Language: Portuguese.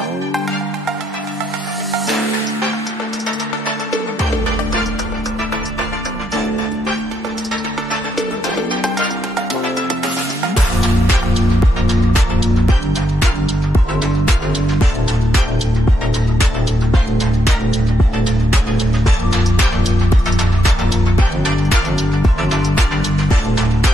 Tchau.